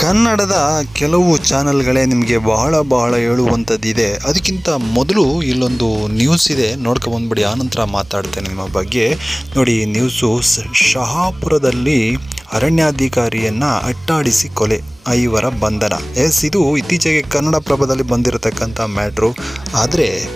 ಕನ್ನಡದ ಕೆಲವು ಚಾನಲ್ಗಳೇ ನಿಮಗೆ ಬಹಳ ಬಹಳ ಹೇಳುವಂಥದ್ದಿದೆ. ಅದಕ್ಕಿಂತ ಮೊದಲು ಇಲ್ಲೊಂದು ನ್ಯೂಸ್ ಇದೆ. ನೋಡ್ಕೊಂಬಂದ್ಬಿಡಿ ಆನಂತರ ಮಾತಾಡ್ತೇನೆ ನಿಮ್ಮ ಬಗ್ಗೆ. ನೋಡಿ, ಈ ನ್ಯೂಸು ಶಹಾಪುರದಲ್ಲಿ ಅರಣ್ಯಾಧಿಕಾರಿಯನ್ನು ಅಟ್ಟಾಡಿಸಿ ಕೊಲೆ, ಐವರ ಬಂಧನ. ಎಸ್, ಇದು ಇತ್ತೀಚೆಗೆ ಕನ್ನಡ ಪ್ರಭದಲ್ಲಿ ಬಂದಿರತಕ್ಕಂಥ ಮ್ಯಾಟ್ರು. ಆದರೆ,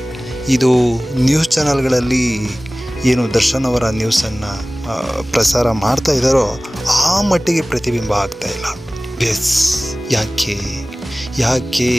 ಇದು ನ್ಯೂಸ್ ಚಾನಲ್ಗಳಲ್ಲಿ ಏನು ದರ್ಶನ್ ಅವರ ನ್ಯೂಸನ್ನು ಪ್ರಸಾರ ಮಾಡ್ತಾ ಇದ್ದಾರೋ, ಆ ಮಟ್ಟಿಗೆ ಪ್ರತಿಬಿಂಬ ಆಗ್ತಾ ಇಲ್ಲ. ಎಸ್. ಯಾಕೆ? ಯಾಕೆ?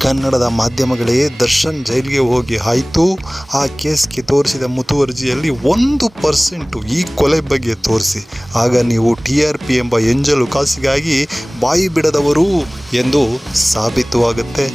ಕನ್ನಡದ ಮಾಧ್ಯಮಗಳೇ ದರ್ಶನ್ ಜೈಲಿಗೆ ಹೋಗಿ ಆಯಿತು. ಆ ಕೇಸ್ಗೆ ತೋರಿಸಿದ ಮುತುವರ್ಜಿಯಲ್ಲಿ ಒಂದು ಪರ್ಸೆಂಟು ಈ ಕೊಲೆ ಬಗ್ಗೆ ತೋರಿಸಿ. ಆಗ ನೀವು ಟಿ ಆರ್ ಪಿ ಎಂಬ ಎಂಜಲು ಕಾಸಿಗಾಗಿ ಬಾಯಿ ಬಿಡದವರು ಎಂದು ಸಾಬೀತುವಾಗುತ್ತೆ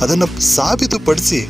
ಅದನ್ನು ಸಾಬೀತುಪಡಿಸಿ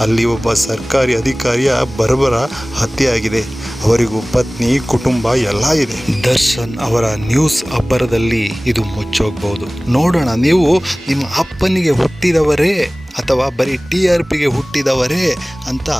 ಅಲ್ಲಿ ಒಬ್ಬ ಸರ್ಕಾರಿ ಅಧಿಕಾರಿಯ ಬರಬರ ಹತ್ಯೆಯಾಗಿದೆ. ಅವರಿಗೂ ಪತ್ನಿ, ಕುಟುಂಬ ಎಲ್ಲ ಇದೆ. ದರ್ಶನ್ ಅವರ ನ್ಯೂಸ್ ಅಬ್ಬರದಲ್ಲಿ ಇದು ಮುಚ್ಚೋಗ್ಬೋದು. ನೋಡೋಣ, ನೀವು ನಿಮ್ಮ ಅಪ್ಪನಿಗೆ ಹುಟ್ಟಿದವರೇ ಅಥವಾ ಬರೀ ಟಿ ಆರ್ ಪಿಗೆ ಹುಟ್ಟಿದವರೇ ಅಂತ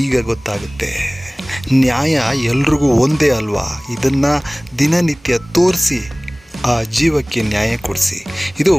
ಈಗ ಗೊತ್ತಾಗುತ್ತೆ. ನ್ಯಾಯ ಎಲ್ರಿಗೂ ಒಂದೇ ಅಲ್ವಾ? ಇದನ್ನು ದಿನನಿತ್ಯ ತೋರಿಸಿ, ಆ ಜೀವಕ್ಕೆ ನ್ಯಾಯ ಕೊಡಿಸಿ. ಇದು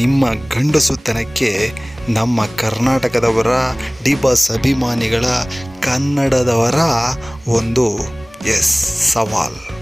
ನಿಮ್ಮ ಗಂಡಸುತನಕ್ಕೆ ನಮ್ಮ ಕರ್ನಾಟಕದವರ ಡಿ ಬಾಸ್ ಅಭಿಮಾನಿಗಳ ಕನ್ನಡದವರ ಒಂದು ಎಸ್ ಸವಾಲ್.